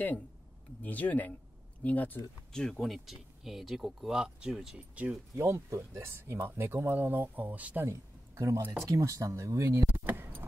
2020年2月15日、えー時刻は10時14分です。今猫窓の下に車で着きましたので上に、ね、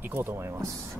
行こうと思います。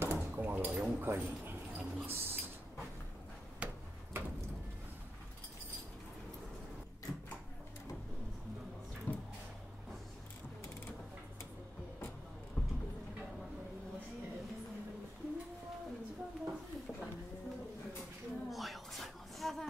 猫窓は4階にありますおはようございますおはよ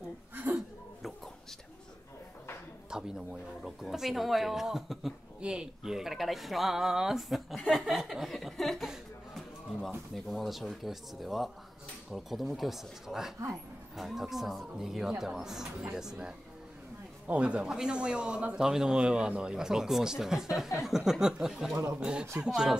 うございます。録音してます旅の模様を録音する旅の模様。イエイ。イエイこれから行ってきます。今猫窓小教室ではこれ子供教室ですかね。はい。はいたくさん賑わってます。いいですね。あおめでとうござい旅の模様をなぜます旅の模様はあの今録音してます。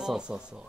そうそうそう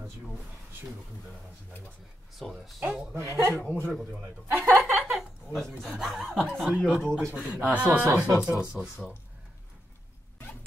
ラジオ収録みたいな感じになりますね。そう。ですあのなんか面白い面白いこと言わないと。大泉さんみたいな水曜どうでしょう的な。あそうそうそうそうそうそう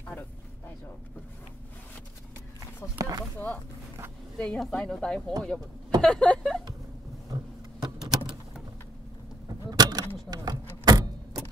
ある。大丈夫。そして私は前夜祭の台本を読む。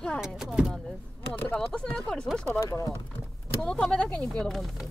はい、そうなんです。もうだから私の役割それしかないから、そのためだけに行くようなもんですよ。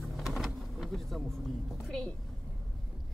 翌日はもうフリー。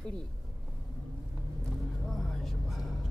フリー。フリ。ー。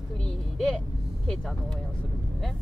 フリーで、ケイちゃんの応援をするっていうね。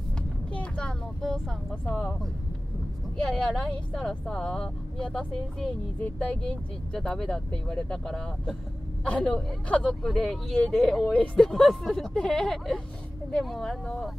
ケイちゃんのお父さんがさ、はい。いやいや LINE したらさ宮田先生に絶対現地行っちゃダメだって言われたから あの家族で家で応援してますって。でもあの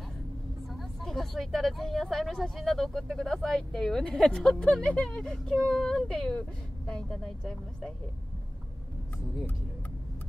手が空いたら前夜祭の写真など送ってくださいっていうねちょっとねキューンっていう。LINE いただいちゃいましたへ。すげえ綺麗。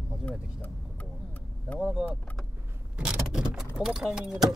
初めて来たここ。なかなかこのタイミングで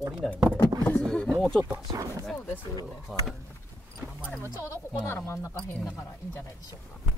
降りないんで普通もうちょっと走るよね。そうですよねはいでもちょうどここなら真ん中辺だからいいんじゃないでしょうか、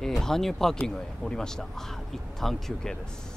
えー、羽生パーキングへ降りました。一旦休憩です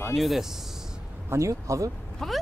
羽生で羽生です。羽生ハブ？ハブ？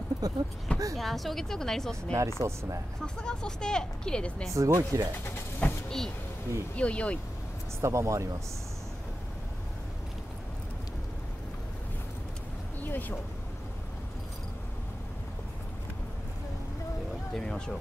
いやー将棋強くなりそうですね。なりそうっすね。さすがそして綺麗ですね。すごい綺麗。いい。いい。よいよい。スタバもあります。よいしょ。では行ってみましょう。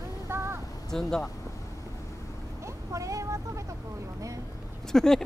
ずんだ。ずんだ。えこれは食べとくよね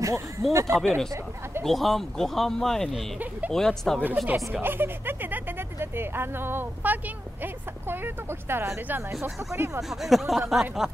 もうもう食べるんですか？ご飯ご飯前におやつ食べる人ですか？だってだってだってだってあのパーキングえさこういうとこ来たらあれじゃない？ソフトクリームは食べるもんじゃないの？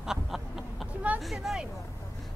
決まってないの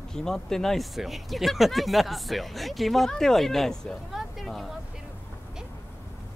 決まってないっすよ 決まってないっすよ。決まってはいないっすよ。決まってるはい。決まってるえ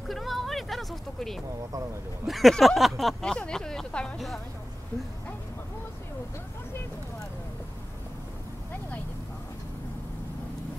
車を降りたらソフトクリーム。まあわからないでもない。でしょでしょでしょ。食べましょう食べましょうえどうしようずんだシェイクもある何がいいですか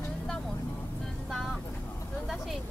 ずんだもずんだずんだシェイク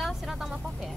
ずんだ白玉パフェ？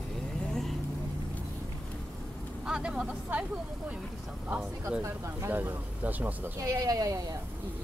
あでも私財布を向こうに置いてきちゃった。あ Suica 使えるかな大丈夫。出します出します。いやいやいやいやいや。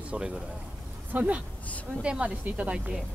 それぐらい。そんな？運転までしていただいて。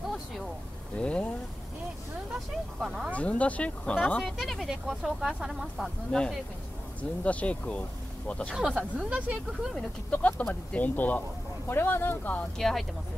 どうしよう。ええずんだシェイクかな？ー、ずんだシェイクかな？私テレビでこう紹介されました。ずんだシェイクにします、ずんだシェイクを私しかもさずんだシェイク風味のキットカットまで出てる。本当これはなんか気合入ってますよ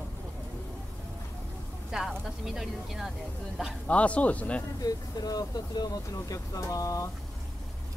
じゃあ私緑好きなんでずんだだあそうですね。エクセラ2つでお待ちのお客様。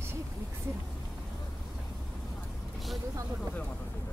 シェイクエクセルそれでさんどうぞ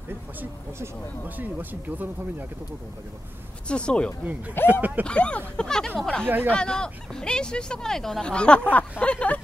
えわしわしわしわし餃子のために開けとこうと思ったけど。普通そうよ。ねうん。でもまあでもほらあの練習しとかないとなんか。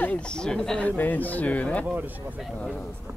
練習。練習ね。回りしませんから大丈夫ですか。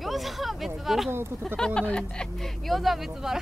餃子は別餃腹。餃子は別腹。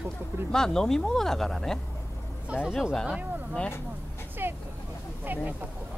まあ飲み物だからね大丈夫かな？ね。シェイク。シェイク。ね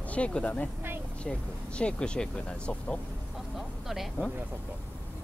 シェイクだね。はい。シェイク。シェイクシェイク何ソフト？ソフト？どれ？ソフト。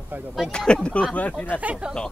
北海道。バニラソフト。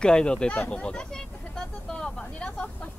北海道出たここで。シェイク二つとバニラソフト一つ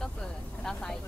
ください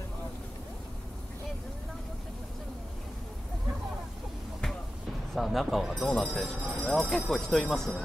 さあ中はどうなってるでしょうか結構人いますね。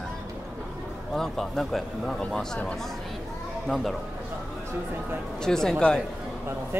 あなんかなんかなんか回してます。なんだろう抽選会。抽選会。あの1500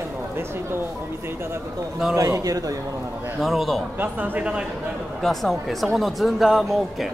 円のレシートをお見せいただくとなるほど。1回引けるというものなので。なるほど。合算していただいても大丈夫合算 OK そこのずんだも OK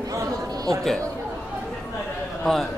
OK は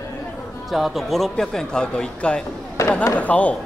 い。じゃああと5600円買うと1回。じゃあなんか買おう。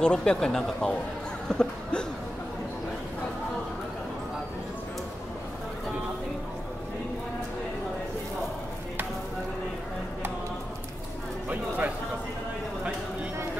5600円なんか買おう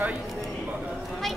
はい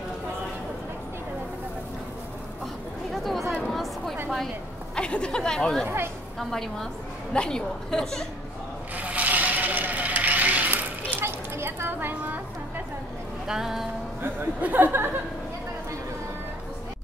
あありがとうございますすごいいっぱいありがとうございますありがとうございますはい頑張ります何をよしはい、ありがとうございます。参加者の皆さん。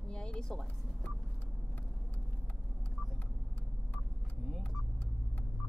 宮入りそばですね。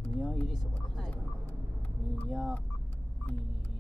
宮入りそばだはい宮入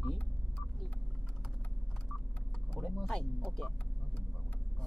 りこれはい、オッケー。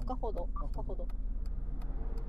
深ほど、深ほど。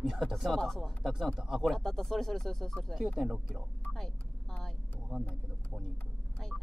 いやたくさんあっそばそばたたくさんあったあこれあったあった、それそれそれそれそれそれ。9.6キロはい、はい、わかんないけどここに行くはい、はい。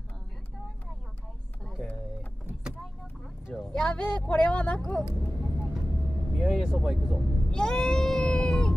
OK じゃあやべえ、これは泣く。宮入りそば行くぞ。イエーイ。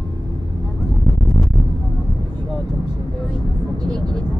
右側直進です。ギレギですね。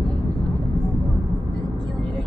二レギ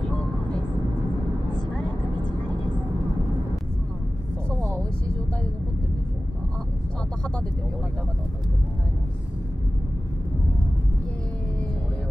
そばは美味しい状態で残ってるでしょうか。あ、ちゃんと旗出てるよかった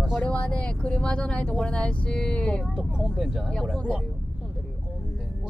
これはね、車じゃないと来れないし。ちょっと混んでんじゃない？いや混んでるよ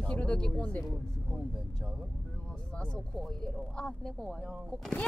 昼時混んでる。よ混んでんちゃう今そこを入れろ。あ猫がここイエー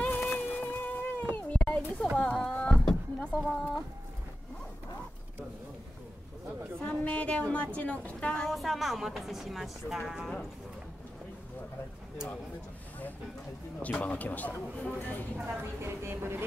イ。未来にそば。みなそば三名でお待ちの北尾様お待たせしました。順番が来ました。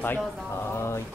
はい。はーい。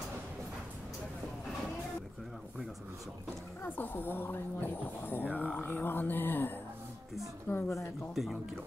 これがでしょあそうそうごめんごめんこれはねですどのぐらいか。1.4キロ。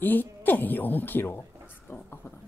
1.4キロ？ちょっとアホだね。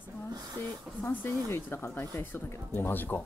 三世三世21だから大体一緒だけど。同じか。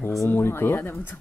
大大盛りまあいやくでもちょっ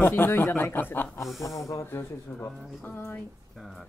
と。しんどいんじゃないかしら。ご注文伺ってよろしいでしょうか。はーい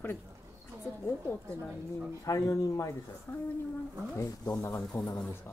これ普通5個って何人？三四人前でしょ。三四人前えどんな感じこんな感じですか？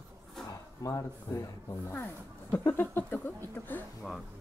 回るって。どんな、はい。言っとく？言っとく？まあネ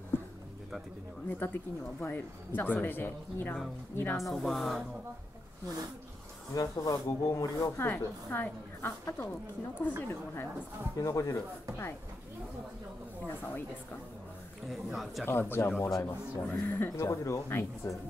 タ的には。ネタ的には映える。じゃあそれでニラニラのそごぼう盛りニラそば五合盛りを一つ、はいはい。ああときのこ汁もらえますか？きのこ汁。はい。皆さんはいいですか？えいやじゃああじゃあもらいますじゃあきのこ汁を？はい三つ。はい。は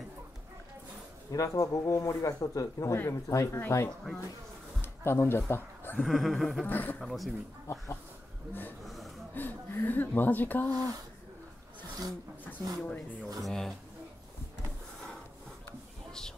い。ニラそば五合盛りが一つ。きのこ汁三つはいずつはい、はい。頼んじゃった。楽しみ マジか。写真写真用です。ねよいしょ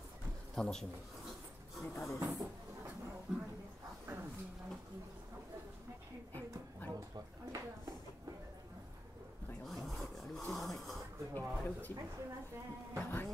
楽しみ。ネタです。あやばいあれ？うちじゃないあれ？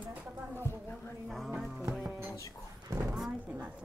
うちはい、すいませ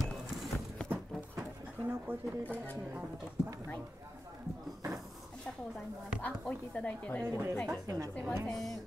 ん。きのこ汁です。あるですか。はいありがとうございます。あ置いていただいてはい。大丈夫です。はいすいません。はいすいません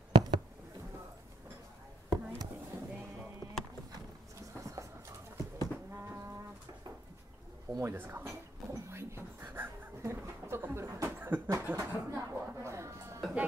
重いですか？ちょっとプルいた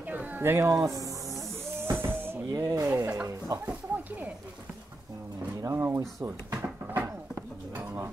だきます。イエーイ。あすごい綺麗。うんニラが美味しそうです。ニラが。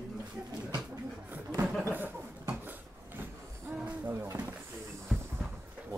いただ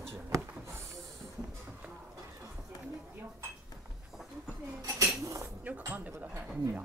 きます落ちるねよく噛んでください。うんうん、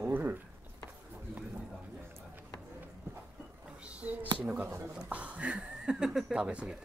おい。しい。死ぬかと思った。食べ過ぎて。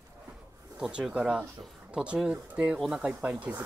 途中から、途中でお腹い。っぱい。に気づく。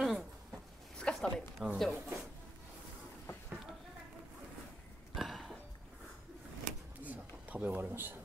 うんしかし食べるうんでも食べ終わりました。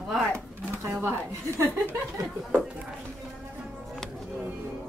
やばい。お腹やばい。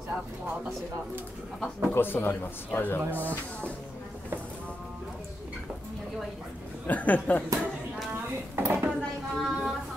じゃあもう私が私のごちそうになります。ありがとうございます。お土産はいいですねありがとうございます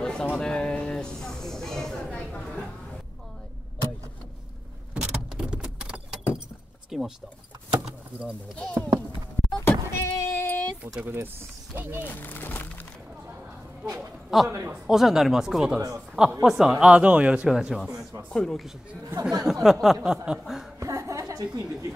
ごちそうさまです。はい。はい。着きました。グランドホテル到着です。あお世話になります。久保田です。あ星さんあどうもよろしくお願いします。声の大きい人ですね。チェックインできる。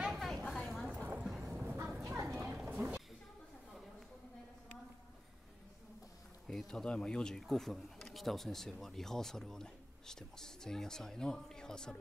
えーただいま4時5分北尾先生はリハーサルをねしてます。前夜祭のリハーサル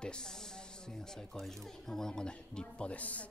です。前夜祭会場なかなかね立派です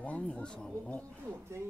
ドワンゴさんの歓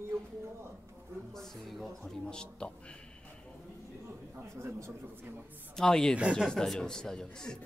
声がありました。あいえ大丈夫です大丈夫です大丈夫です。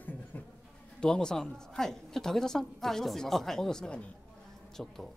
ドワンゴさんはい。今日武田さんって来てあ、いますいます。あはい。本当ですか？中に。ちょっと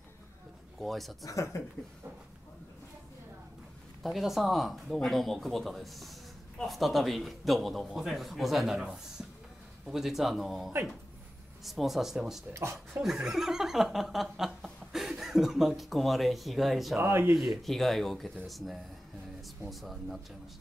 ご挨拶。武田さんどうもどうも、久保田です。再びどうもどうも。お世話になります。僕実はあの、はい。スポンサーしてまして。あそうですね 巻き込まれ被害者のあいえいえ。被害を受けてですね、えースポンサーになっちゃいまし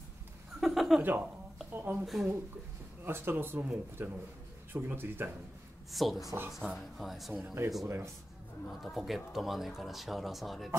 た。じゃあああのこの明日のそのもうこちらの将棋祭り自体にそうですそうです。はいはいそうなんです。ありがとうございます。またポケットマネーから支払わされて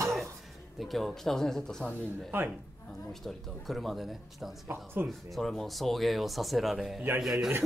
で今日北尾先生と3人で、はい。あのもう一人と車でね来たんですけどあそうですね。それも送迎をさせられいやいやいやいや。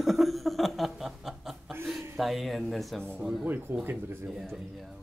大変ですよもう。すごい貢献度ですよいや本当に。いやもう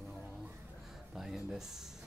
大変です。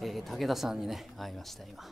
えー武田さんにね会いました今。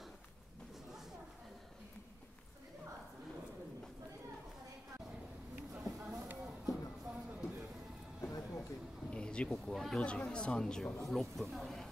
えー時刻は4時36分。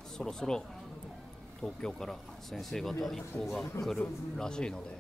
そろそろ東京から先生方一行が来るらしいので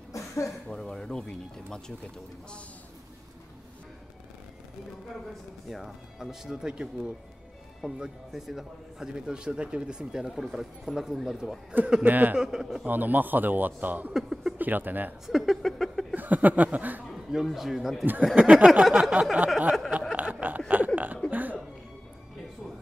我々ロビーにて待ち受けております。いやあの指導対局こんな先生の初めての指導対局ですみたいな頃からこんなことになるとは。ねえ。あのマッハで終わった平手ね。40何点か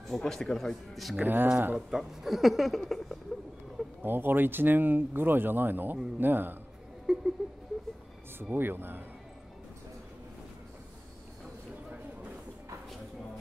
起こしてくださいってしっかり起こしてもらった、あれから1年ぐらいじゃないの、ん。ねえ。すごいよね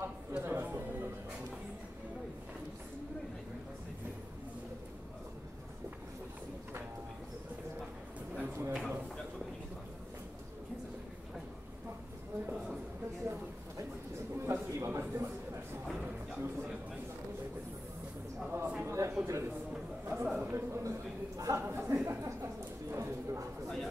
よろし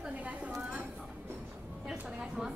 くお願いします。よろしくお願いします。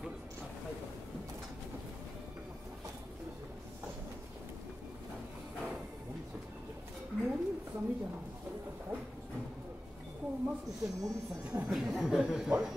森内さんみたいな。こうマスクしてる森内さんじゃない。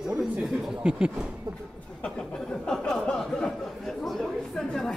森内さんじゃない。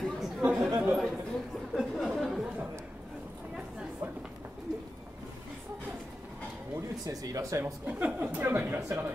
森内先生いらっしゃいますか？明らかにいらっしゃらない。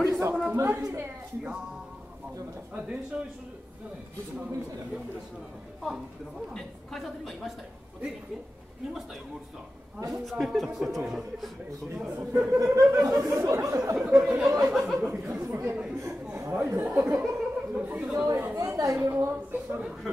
森さんなんか。あ、電車一緒じゃない。別の電車じゃない。え、会社で今いましたよ。え、見ましたよ森さん。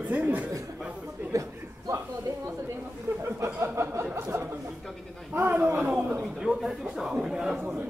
全部と電話す電話すああのあの両対局者は俺に争うの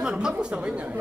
今のカットした方がいいんじゃない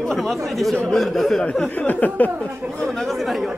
今のまずいでしょ世に出せない今の流せないよ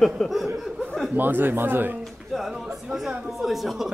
まずいまずいじゃああのすみませんあの嘘でしょ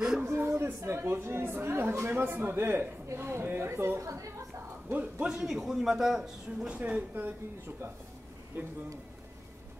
見分をですね5時過ぎに始めますのでえっ、と 5, 5時にここにまた集合していただいていいでしょうか？見分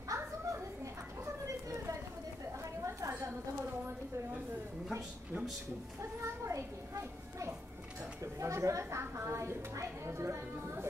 あ、そうなんです。ね。あ、お外です。大丈夫です。わかりました。じゃあ後ほどお待ちしております。タクシータクシー5時半頃駅。はい。はい。お待たせしました。はい。はい。ありがとうございます。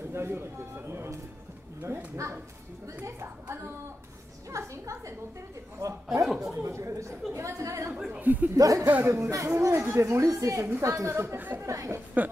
あ、無事でした。あの今新幹線乗ってるって言ってまし。誰かでも中央駅で森下先生見たって言ってあの6時ぐらいに着きま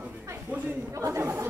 す。はい。5時よかったよかった。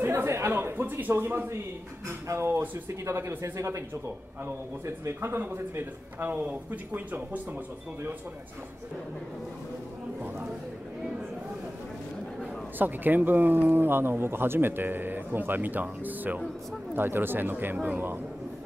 すみません、あの栃木将棋祭りにあの出席いただける先生方にちょっとあのご説明、簡単なご説明です。あの副実行委員長の星と申します。どうぞよろしくお願いします。さっき見聞あの僕初めて今回見たんですよ。タイトル戦の見聞は。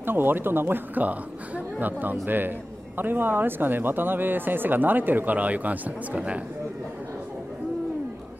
なんか割と和やかだったんであれはあれですかね渡辺先生が慣れてるからああいう感じなんですかね。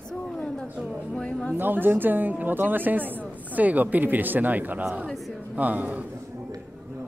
そうなんだと思います。な全然渡辺先生がピリピリしてないから。そうですよね。うん。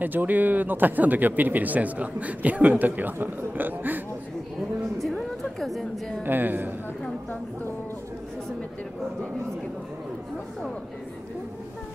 え女流のタイトルの時はピリピリしてるんですか？ゲームの時は。自分の時は全然、ええ。そんな淡々と進めてる感じですけど、もっと本田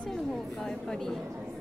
先生の方がやっぱり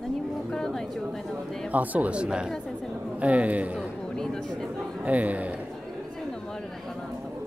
何もわからない状態なので、あそうですね平先生の方がええちょっとこうリードしてというか、えそういうのもあるのかなと。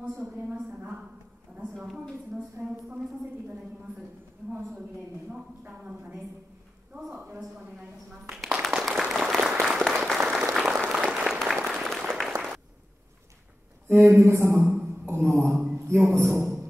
申し遅れましたが、私は本日の司会を務めさせていただきます日本将棋連盟の北香です。どうぞよろしくお願いいたします。えー、皆様、こんばんは。ようこそ、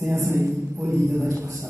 前夜祭においでいただきました。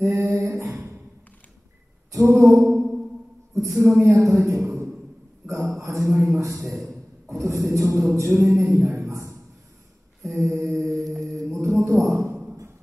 えー、ちょうど宇都宮対局が始まりまして、今年でちょうど10年目になります。えー、もともとは、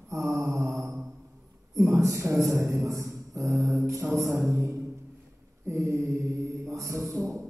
あ今、司会をされています、えー北尾さんに、えー、まあ、そそ、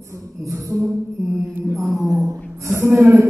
そ、そそ、うん、あの、勧められて、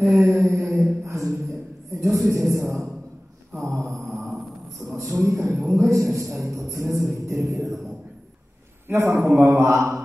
えー、初めて、え女水先生は、あーその将棋界に恩返しがしたいと常々言ってるけれども、皆さんこんばんは。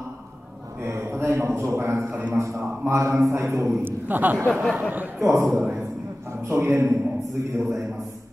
えー、ただいまご紹介がつかりました麻雀最強員。今日はそうではないですね。あの将棋連盟の鈴木でございます。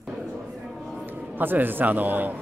初めてですねあの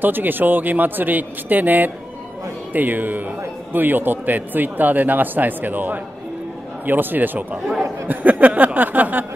栃木将棋祭り来てねっていう V を取ってツイッターで流したいんですけど、よろしいでしょうか？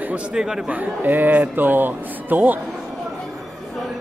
ご指定があれば。えっとどう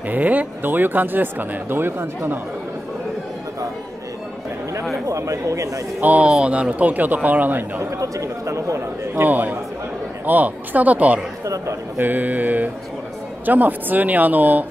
えー、どういう感じですかね？どういう感じかな？南の方はあんまり方言ないです。ああなる東京と変わらないんだ。僕栃木の北の方なんで結構ありますよ。ああ北だとある。北だとあります。へえじゃあまあ普通にあの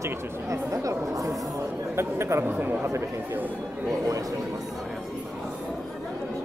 栃木中心ですだからこそ先生だだからこそもう長谷部先生を応援しております。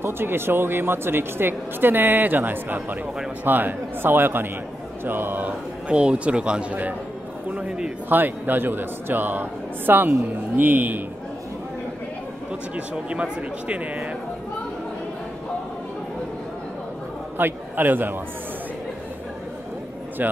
栃木将棋祭り来て来てねーじゃないですかやっぱり。わかりました。はい。爽やかに。じゃあこう映る感じで。この辺でいいですか？はい大丈夫です。じゃあ32栃木将棋祭り来てねはいありがとうございます。じゃ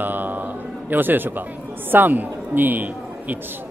あよろしいでしょうか？321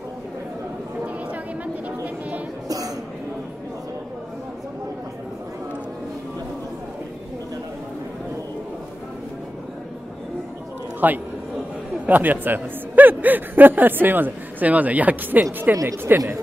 はい。ありがとうございます。すみません。すみません。いや、来て、来てね、来てね。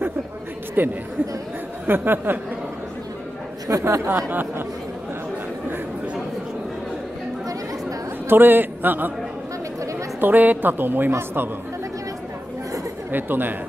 来てね。取れ、あ、あ、取れた？と思います、多分。えっとね、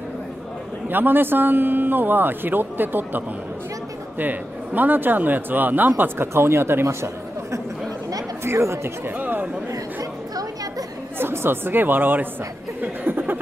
山根さんのは拾って取ったと思うんです。で、愛菜ちゃんのやつは何発か顔に当たりましたね。ビューってきてそうそうすげえ笑われてた。結構、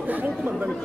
遠くまで投げて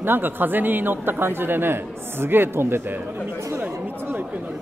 うん。なんか風に乗った感じでねすげえ飛んでて。3つぐらい、三つぐらいいっぺん投げて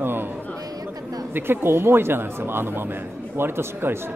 うん。で結構重いじゃないですかあの豆割としっかりしてて。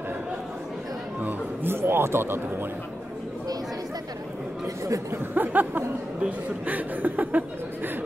うん。ブワーッと当たってここに。練習する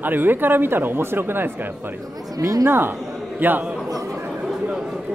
あれ上から見たら面白くないですかやっぱり。みんないや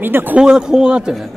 みんなこうこうなってるね。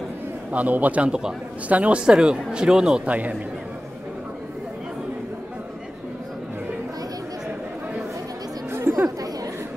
あのおばちゃんとか。下に落ちてる拾うの大変みたいな。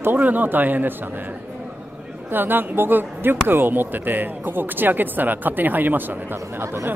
取るのは大変でしたね。だからなん僕リュックを持っててここ口開けてたら勝手に入りましたねただね。あとね。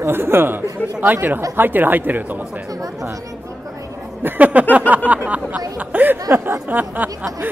うん。入ってる入ってる入ってると思って、は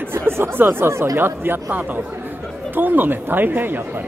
い、そうそうそうそう。ややったーと思って取んのね大変やっぱり。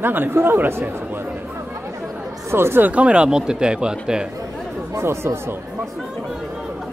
なんかねフラフラしてるんですよこうやって。そうそうカメラ持っててこうやって。そうそうそう。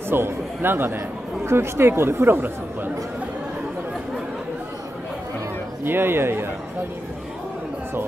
そう。なんかね空気抵抗でフラフラするのこうやって、うん、いやいやいや。そう。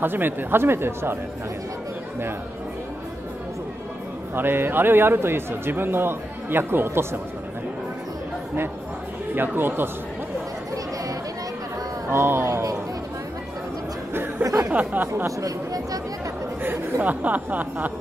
初めて初めてでしたあれ投げるね。あれあれをやるといいですよ。自分の役を落としてますからね。ね。役を落としああ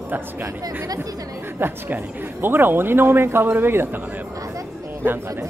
確かに。確かに。僕ら鬼のお面かぶるべきだったからやっぱ。なんかね。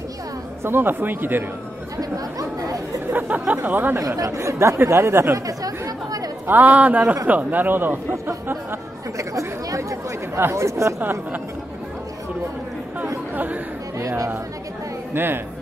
その方が雰囲気出るよ。ね分かんなくなった。誰誰だろう。ってああなるほど。なるほど。いやー。ね呼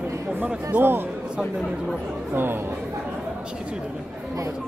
ばれる。もうマナちゃんの3年の16えうん引き継いでね、マナちゃん。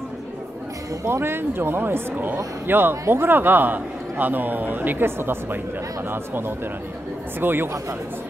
呼ばれんじゃないですか？いや僕らがあのリクエスト出せばいいんじゃないかなあそこのお寺に。すごい良かったです。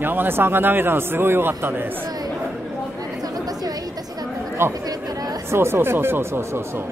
山根さんが投げたのすごい良かったです。その年はいい年だったのでやってくれたら。そうそうそうそうそうそうそう。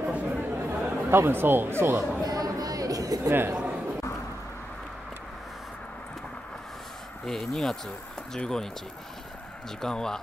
多分そうそうだと思う。ねえ。ー2月15日時間は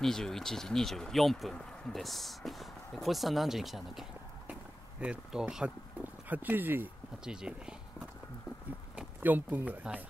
21時24分です。え小石さん何時に来たんだっけ？えっとは8時。8時。4分ぐらい。はい。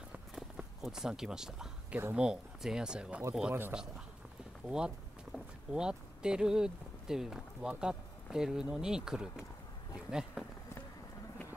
おじさん来ました。けども前夜祭は終わってました。終わ終わってるって分かってるのに来るっていうね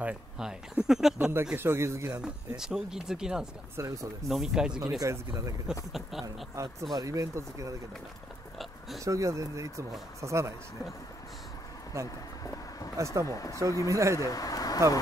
はい。はい。どんだけ将棋好きなんだって。将棋好きなんですか？それ嘘です。飲み会好きですか？飲み会好きなだけです。あの集まるイベント好きなだけだ。から将棋は全然いつもほら指さないしね。なんか明日も将棋見ないで多分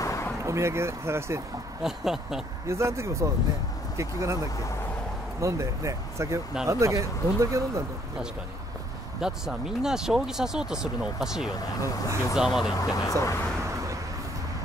お土産探してるユーザーの時もそうだね。結局なんだっけ？飲んでね酒あんだけどんだけ飲んだんだ確かに。だってさみんな将棋指そうとするのおかしいよね、ユーザーまで行ってね。そう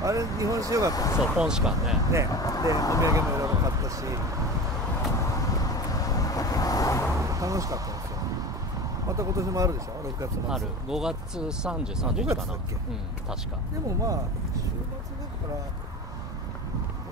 あれ日本酒よかった。そう本しかね。ね。でお土産もいろいろ買ったし。楽しかったですよ。また今年もあるでしょ？6月末。ある。5月30、31 5月かな。だっけ？うん確か。でもまあ週末だからえ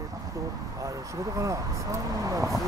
っとあでも仕事かな。3月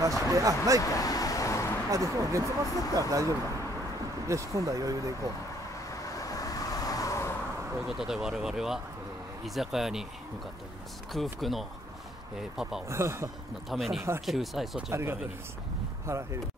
なしであないか。あでも月末だったら大丈夫だ。よし今度は余裕で行こということで我々は、えー居酒屋に向かっております空腹の、えーパパをのために 救済措置のためありがとうございにます腹減る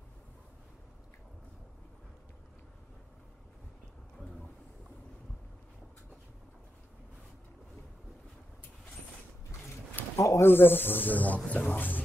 あ、おはようございます。おはようございます。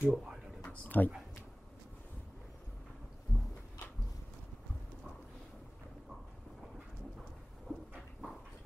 よう入られます。はい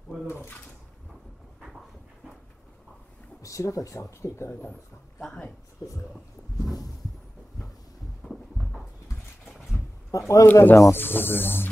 おはようございます。白滝さんは来ていただいたんですか？あはいそうですおはようございます。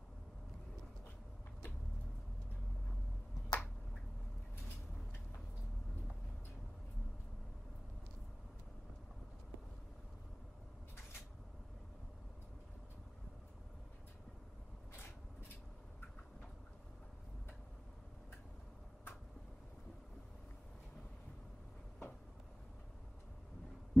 お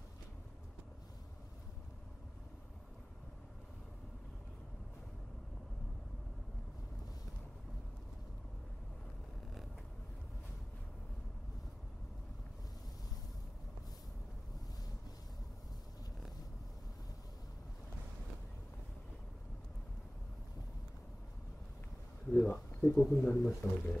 では、定刻になりましたので、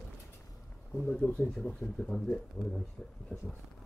本田乗船者の先手番でお願いしていたします。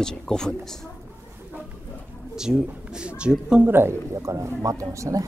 9時5分です。10, 10分ぐらいだから待ってましたね。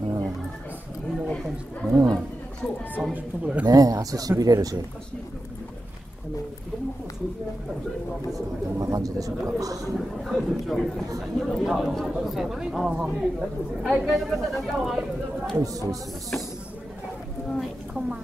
うん、うん、30分ぐらいねえ足しびれるし。どんな感じでしょうか。よしよしよしすごい、コマ。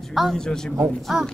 12時の新聞あ、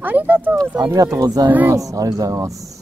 ありがとうございます。ありがとうございます、ありがとうございます。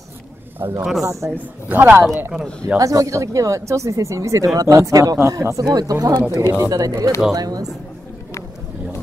ありがとうございますカラーで。私も来た時には長水先生に見せてもらったんですけどすごいドカーンと入れていただいてありがとうございます。やっ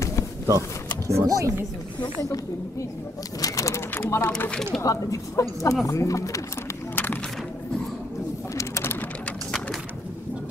た来すごいんですよ。表線特集2ページにわたってるんですけどマラボってパって出てきましたち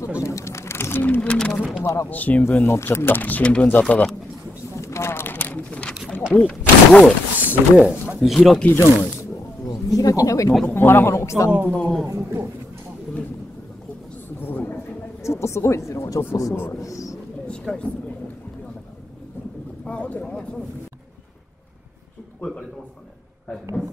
ょっとね新聞に載るコマラボ。新聞載っちゃった新聞沙汰だお。すごい。すげえ。見開きじゃないですか。見開きの上にコマラボの大きさ。ちょっとすごいですよちょっとすごい声枯れてますかね。枯れてます。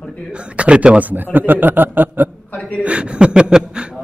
枯れてる。枯れてますね枯れてる。枯れてる。や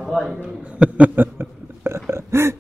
ば い。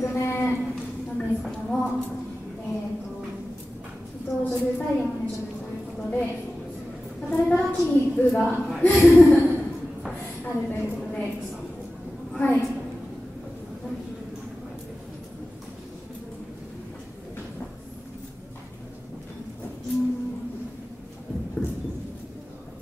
2曲目なんですけども、えー、と伊藤女優対山根女優ということで働いたらキープが あるということで、はい。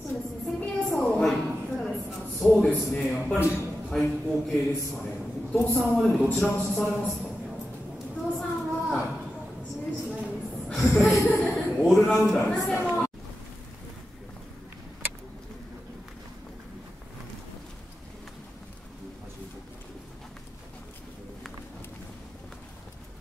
そうですね、宣言予想はいかがですか？そうですね、やっぱり対抗系ですかね。伊藤さんはでもどちらも刺されますか？伊藤さんは、自由しないです。オールラウンダーですか。何でも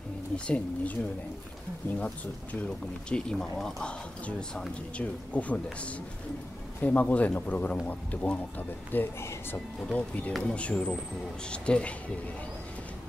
えー2020年2月16日今は13時15分です、えーまあ、午前のプログラム終わってご飯を食べて先ほどビデオの収録をして、えー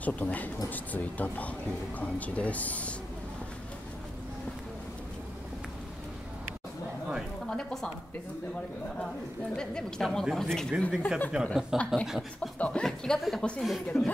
ちょっとね落ち着いたという感じです。なんか猫さんってずっと呼ばれてるから、全全部着たもの全然全然気がついてなかったは いちょっと気がついてほしいんですけど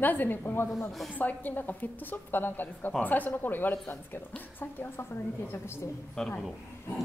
なぜ猫窓なのか最近なんかペットショップかなんかですか、はい。最初の頃言われてたんですけど。最近はさすがに定着して。なるほど。はい。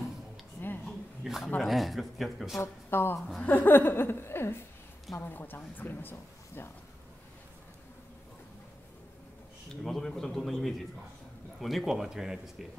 ねだか気がつきましたちょっと。窓猫ちゃん作りましょう。じゃあ。まとめ子ちゃんどんなイメージですか？もう猫は間違いないとして、ど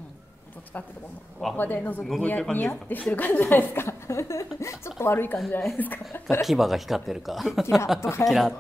っちかってとこあのここで覗く覗いてニヤニる感じですか？ヤってしてる感じじゃないですか。ちょっと悪い感じじゃないですか。か牙が光ってるか。キラッとか。キラ。ッ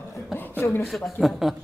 将棋の人がキラ。ッ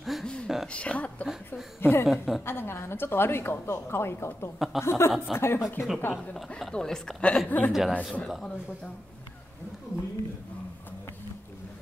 シャーッとかそう。あだからあのちょっと悪い顔と可愛い顔と使い分ける感じの。どうですか？いいんじゃないでしょうか。あの猫ちゃん。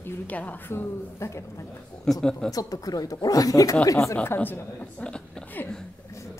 ゆるキャラ風だけど何かこうちょっとちょっと黒いところに隠れする感じの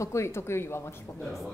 得意得意は巻き込みです。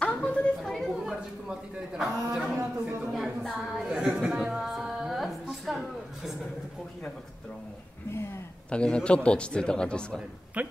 あ本当ですか？ありがとうございます。10分待っていただいたらあありがとうございます。やったーありがとうございます。助かる。コーヒーなんか食ったらもうね武井さんちょっと落ち着いた感じですか、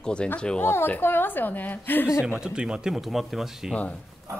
午前中終わって。もう巻き込みますよね。そうですね、まあ、ちょっと今手も止まってますし、はい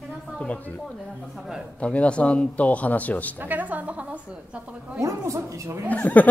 武田さんを呼び込んでなんか喋る武田さんと話をしたい。武田さんと話すじゃあ飛び込み俺もさっき喋りました。よ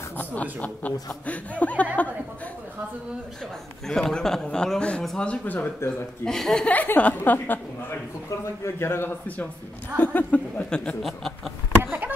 そうそうでしょ。こういややっぱねこうトーク弾む人がいや俺も俺ももう30分喋ったよさっき。ここから先はギャラが発生しますよ。武田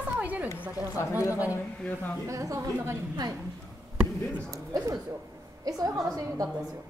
さんをいじるんです武田さん。真ん中に武田さん武田さん。真ん。中にはいえそうですよ。えそういう話だったんですよ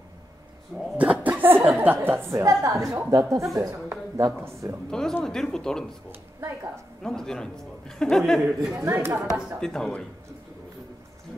だったっすよ。だったっすよ。だったでしょだったっすよ。だったったっすよ。武田さんで出ることあるんですか？ないから。なんで出ないんですか？ないから出しちゃう。出た方がいい。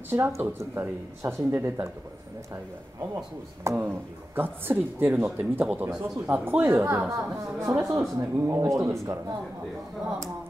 ちらっと映ったり写真で出たりとかですよね大概。まあまあそうですね、うん。がっつり出るのって見たことないあ声では出ますよね。それはそうですね。運営の人ですからね。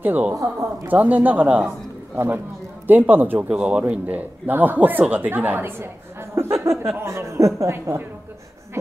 けど残念ながらあの電波の状況が悪いんで生放送ができないんですよ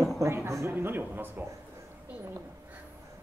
何何を話すか？いいのいい。の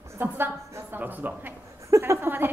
雑談雑談。雑談。はいお疲れ様で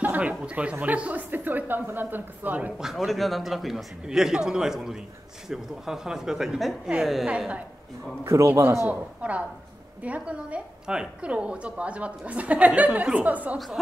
す。はいお疲れ様です。そしてトイレもなんとなく座る。俺がなんとなく言いますね。いやいやとんでもないです本当に。先生もう話話してください。よいやいやい。やはいはい苦労話を。ほら出役のねはい。苦労をちょっと味わってください。あ出役の苦労。そうそうそう。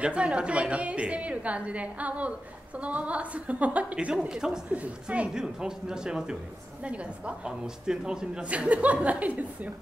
逆に立場になって。そういうのを体験してみる感じで。あもうそのままそのままえでも北尾さんって普通に出るの楽しんでらっしゃいますよね、何がですか？あの出演楽しんでらっしゃいますよね。ないですよ。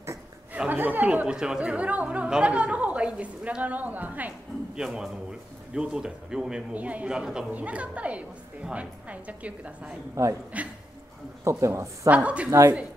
あの今苦労とおっしゃいましたけど。裏側の方がいいんです裏側の方がはい。いやもうあの両党じゃないですか両面も裏方もいなかったらやりますって。い。うねははいい、じゃあ9くださいはい。撮ってます。あ撮ってます。はい。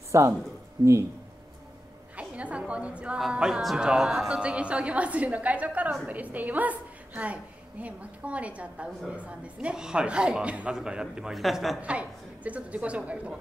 三二。はい、皆さんこんにちは。はいこんにちは。栃木将棋祭りの会場からお送りしています。はい、ね、巻き込まれちゃった運営さんですね。はい、はい。あのなぜかやってまいりました。はい、じゃあちょっと自己紹介を。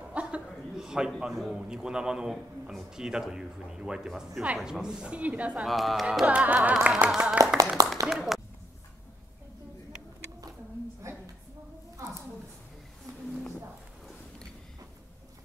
一 はいあのニコ生のあの T だというふうに言われてます。よろしくお願いします、はい、皆さん。わー。わー。出る子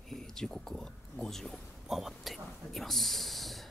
えー時刻は5時を回っています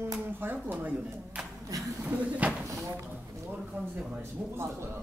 ん早くはないよね。終わる感じではないしもう5時だから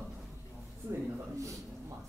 すで、にだからまあ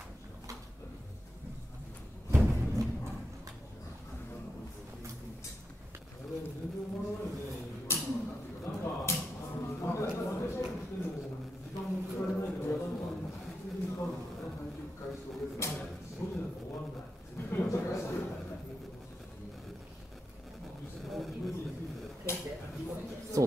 全然いね。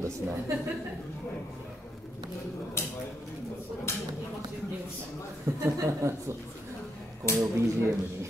ですね そうこれを BGM に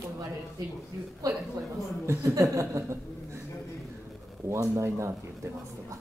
言われてる声が聞こえます。終わんないなって言ってますとか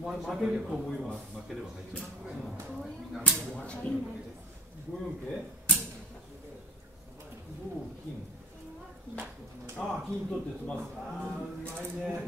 ま負けると思います。負ければ入っちゃう。五四系。五金。ああ、金取って詰ます。ああ、うまいね。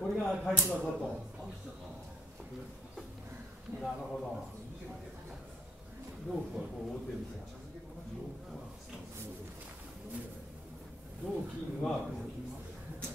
これが返し技と。なるほど。ロープはこう覆ってるんですよ。同金は、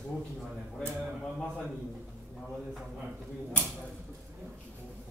同金はね、これ、ままさに山根さんが得意な、こ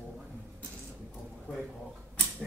うこうここへこう、そ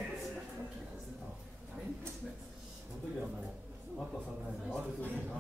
の時はもう、あったさないで、慌ててるんだ。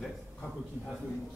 で各金、各金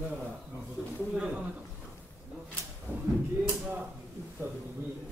だから、それで、競馬打った時に、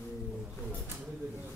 えー、そう、それでですね、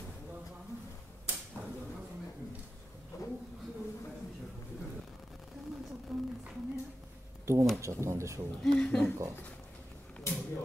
どうなっちゃったんでしょう？なんか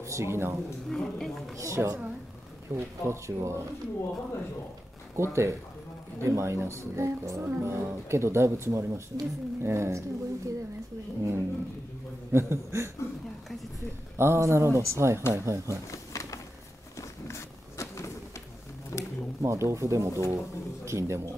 不思議な。飛車評価値は後手でマイナスだから、まあ、けどだいぶ詰まりましたね。ですよね。ああなるほど。はいはいはいはい。まあ同歩でも同金でも。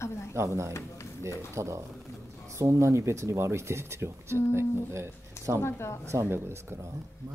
危ない。危ない。んでただそんなに別に悪い手出てるわけじゃないのでうん。まだ。300ですから。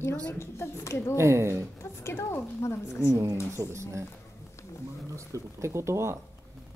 色めき立つけど、え立つけど、まだ難しい。うんそうですね。ってことは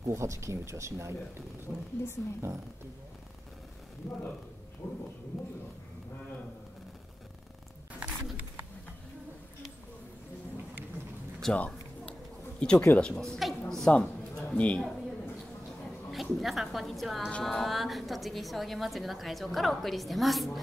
5八金打ちはしないってことですね。はい。じゃあ一応9出します、はい。三2はい、皆さんこんにちは。栃木将棋祭りの会場からお送りしてます。は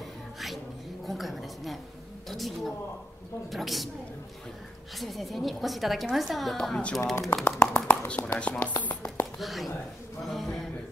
い、今回はですね、栃木のプロ棋士、長谷部先生にお越しいただきました。こんにちは。よろしくお願いします。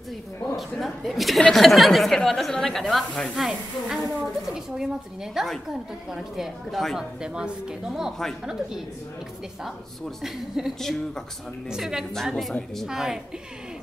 ずいぶん大きくなってみたいな感じなんですけど、私の中では。はいはい、あの栃木将棋祭りね、第1回の時から来てくださってますけども、はいあの時いくつでした？そうですね。中学三年生で中学三15歳でした。年はい。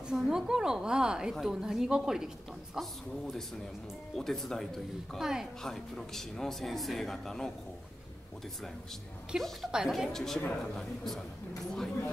その頃はえっと、はい何がかりできてたんですか？そうですね。もうお手伝いというか、はいプロ棋士の先生方のこうお手伝いをして、記録とかやられ研究支部の方にお世話になってます。はい。あ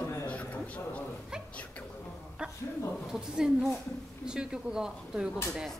ら突然の終局がということで、はい。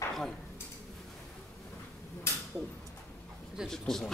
じゃあちょっと。どうぞ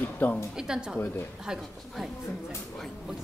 一旦。一旦じゃあこれで。はい。カットはい。すみませんはいおい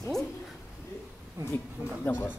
なんか。わ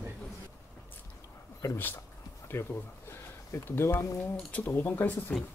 かりました。ありがとうございます。えっと、ではあのちょっと大盤解説言っ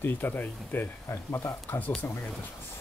ていただいて、はい、また感想戦お願いいたします。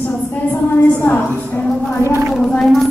お疲れ様でした。ありがとうございます。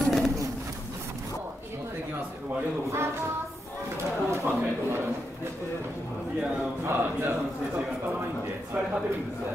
いやー、まあ、皆さんの先生方ないんで、疲れ果てるんですよ、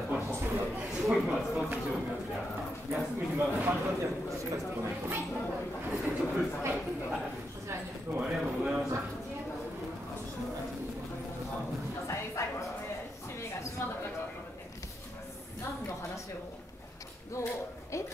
すごい今、少し状況で、休みが簡単にしか使わないと。どうもありがとうございました。最後のね締めが島田から何の話をどうえ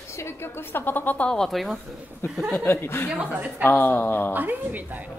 終局したパタパタは取ります？入れますあれ使います？あれ？みたいな。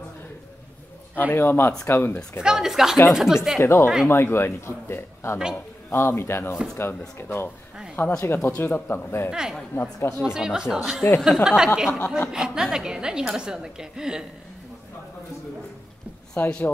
あれはまあ使うんですけど。使うんですか？使うんでネタとして。すけど、はい。うまい具合に切ってあの、はい。あーみたいなのを使うんですけど、はい。話が途中だったので、はい。懐かしい話をして。なんだっけ？なんだっけ？何話してたんだっけ？最初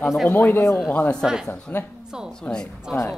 あの思い出をお話しされてたんですよね、そう。そうはい。そう、はい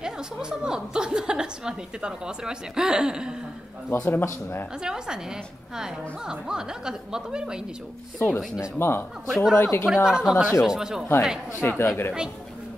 えでもそもそもどんな話まで言ってたのか忘れましたよ。忘れましたね。忘れましたね。はい。まあまあなんかまとめればいいんでしょそうですね。まあ将来的な話をはいはい。していただければ。はい。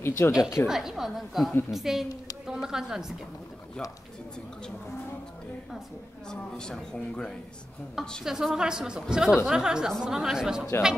一応じゃあえ9今今なんか規制どんな感じなんですけどいや全然勝ち残ってなくて。あそう。宣伝したの本ぐらいです。本あじゃあその話しましょう。しましょう。その話だ。その話しましょう。じゃあはい。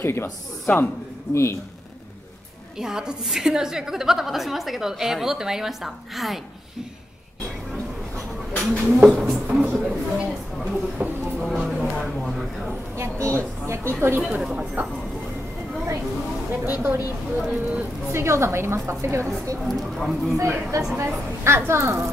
9いきます。3 2いやー突然の収穫でバタバタしましたけど、えー戻ってまいりました。はい。焼き焼きトリプルとかですか？焼きトリプル水餃子もいりますか？水餃子好き。あじゃあ。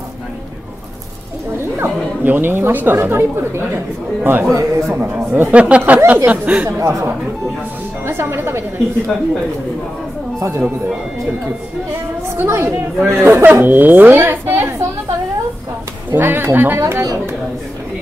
4人だもん4人いますか？らねトリプルでいいんじゃないですかはい。えーそうなの？軽いですあ。そう私あんまり食べてないです三十六だよ。少ないよ。おーえーそんな食べれますか？こんあこんな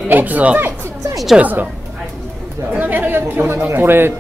大きさちっちゃいちっちゃいですか？これ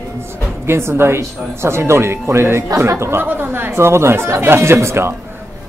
原寸大写真通りでこれで来るとそんなことかない。そんなことないですか？大丈夫です。か？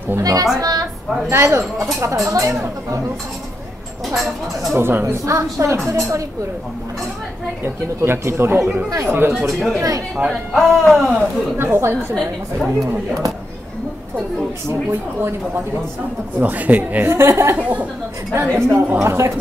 こんお願いしなます。大丈夫。私が食べそうされます。あトリプルトリプル。焼きの焼きトリプル。はい。はい。ああなんか他に欲しいものありますか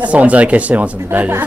存在消してますんで大丈夫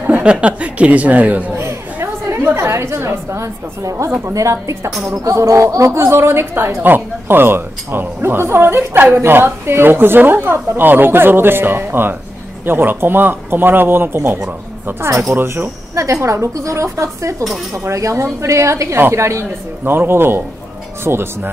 です。気にしないでくださいでもそれ見たらあれじゃないです。かなんですかそれわざと狙ってきたこの六ゾロ。六ゾロネクタイのあはいはい。あの六ゾロネクタイを狙って。あ六ゾロ？あ六ゾロでしたはいいやほらコマコマラボのコマほらだってサイコロでしょ、だってほら6ゾロ2つセットだとさこれギャモンプレイヤー的なキラリンですよ。なるほど。そうですね。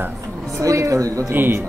そういう。いいそ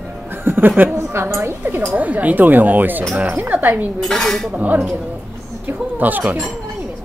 うかな。いい時の方が多いんじゃないいい時の方が多いですよね。変なタイミング入れてることもあるけど、基本は確かに。基本はいいイメージ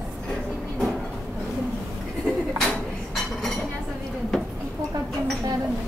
放課券またやるんです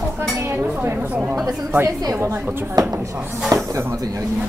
放課券やりましょうやりましょうだって鈴木先生呼ばないといけないじゃあそのついにやる気にな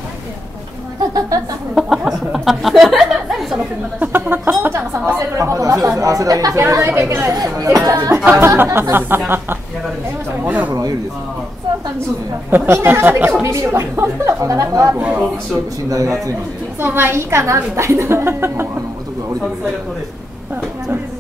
何その国かのんちゃんが参加してくれることったんでやらないといけない女の子の有利です。そうなんですよみんななんかで結構ビビるか？ら女の子信頼が厚いので、そうまあいいかなみたいな男が降りてくれる。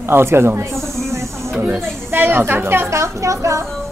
あお疲れ様です大丈夫ですかあ来てますか？来てますか？お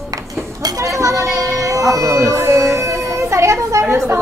疲れ様です。お疲れ様です。ありがとうございました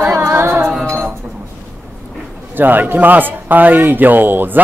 じゃあ行きます。はい餃子。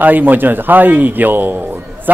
はいもう一枚です。はい餃子。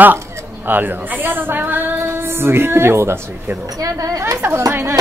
ありがとうございありがとうございまます。すげえ量だしけど。すいや大大したことない。ない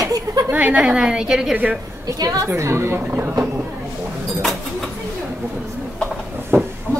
ないない。ないないいけるいける。いけるいけます。か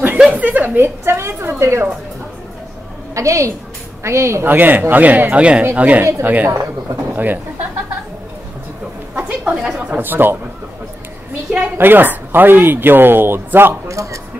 先生がめっちゃ目つぶってるけど。 again again again again again again again めっちゃ目つぶってた again パチッとお願いしますパチッと見開いてくださはいいきますはい餃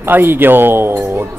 子はい餃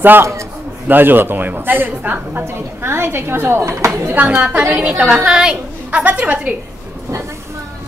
子大丈夫だと思います大丈夫ですかバッチリはいじゃあ行きましょう時間がタイムリミットがはいあバッチリバッチリいい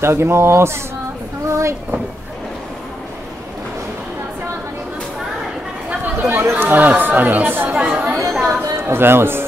ただきますはいありがとうございますありがとうございます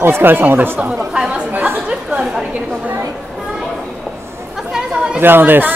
お疲れ様でした。あと10分あるからいけると思います。お疲れ様でした。お疲れ様です。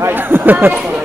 はい